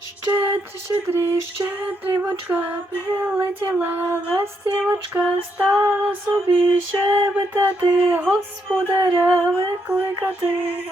Щедрі, щедрі, щедрівочка, прилетіла ластівочка, стала собі щебетати, господаря викликати.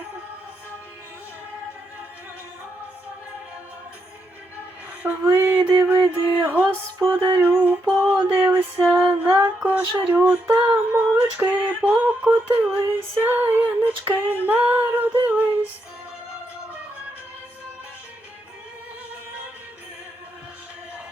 Вийди, вийди, господарю, подивися на кошарю, там мовички покотилися, янички народились.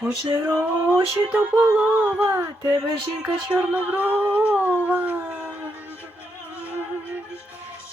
Хоч не гроші, то полова, тебе жінка чорноброва.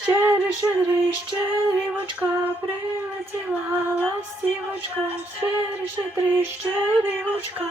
Щедрі, щедрі, щедрівочка, прилетіла ластівочка, щедрі, щедрі, щедрівочка.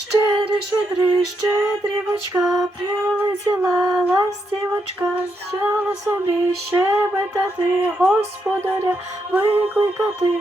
Щедрі, щедрі, щедрівочка, прилетіла ластівочка, взяла собі щебетати, господаря викликати.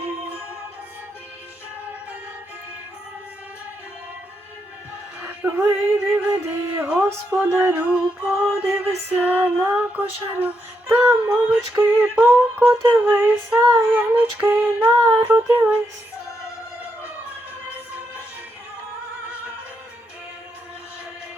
Вийди, вийди, господарю, подивися на кошарю, там мовички покотилися,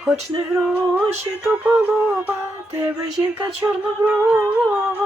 Хоч не гроші, то полова, тебе жінка чорноброва.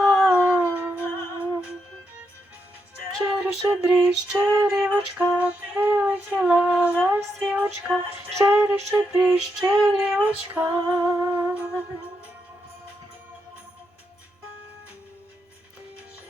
Щедрі, щедрі, щедрівочка, прилетіла ластівочка, щедрі, щедрі, щедрівочка.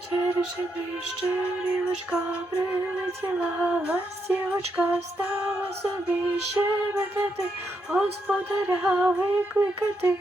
Щедрі, щедрі, щедрівочка, прилетіла ластівочка, стала собі щебетати, господаря викликати.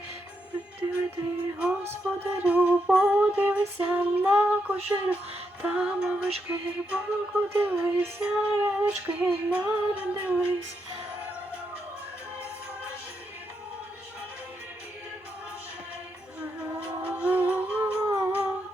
Веди, господарю, подивися на кошарю, там овочки покотилися, яночки народились.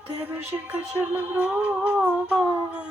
Тебе жінка чорноброва,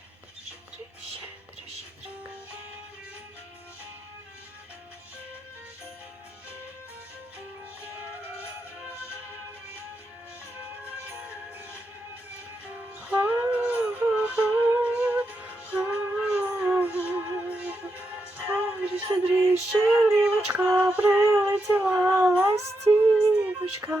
Щедрі, щедрівочка, прилетіла ластівочка.